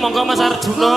Monggo Mas Arjuno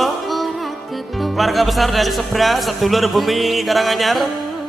Keluarga besar dari Sebra, sedulur bumi Karanganyar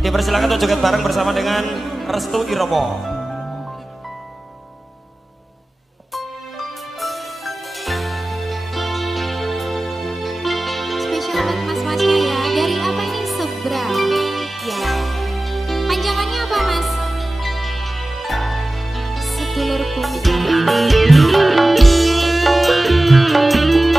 Dipersilakan untuk joget bareng bersama dengan Restu Iromo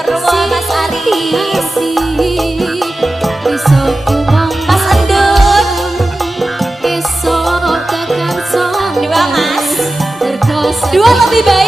Mas Besok Mas Endut. Besok Dua mas? Dua lebih baik